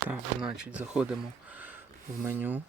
Так, значить, заходимо в меню.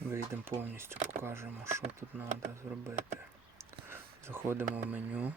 Вийдемо повністю, покажемо, що тут треба зробити. Заходимо в меню,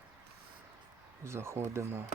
заходимо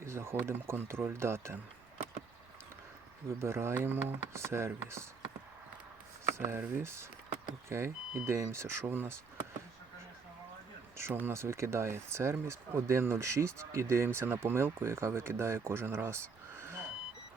і заходимо в контроль дати. Вибираємо сервіс. Сервіс. Окей. І дивимося, що в нас. Що в нас викидає сервіс 1.06 і дивимося на помилку, яка викидає кожен раз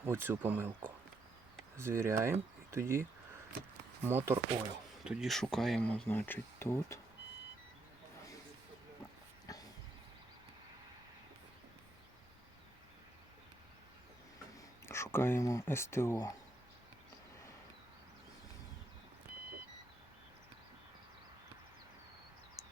оцю помилку. Звіряємо і тоді Motor Oil. Тоді шукаємо, значить, тут. Шукаємо СТО.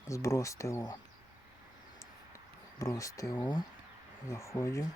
Зброс ТО. Зброс ТО. Заходим.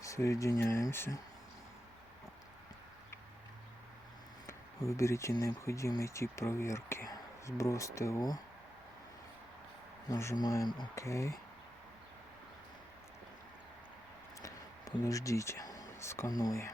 Соединяемся. Выберите необходимый тип проверки. Сброс ТО. Нажимаем ОК. Подождите. Сканує.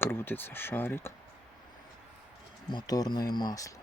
Крутиться шарик. Моторне масло.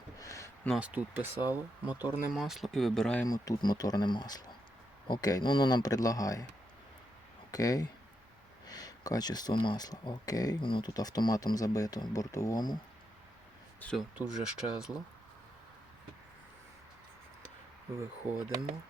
Нас тут писало моторне масло і вибираємо тут моторне масло. Окей, ну воно нам предлагає. Окей. Качество масла. Окей. Воно тут автоматом забито в бортовому. Все, тут вже щезло. Виходимо.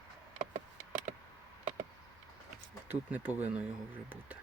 Тут не повинно його вже бути.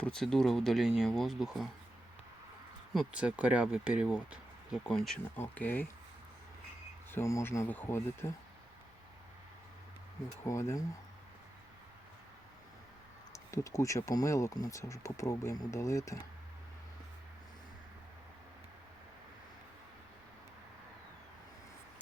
Процедура удалення воздуха. Ну, це корявий перевод. Закончено. Окей. Все, можна виходити. Виходимо. Тут куча помилок, на це вже попробуємо удалити.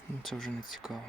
Ну, це вже не цікаво.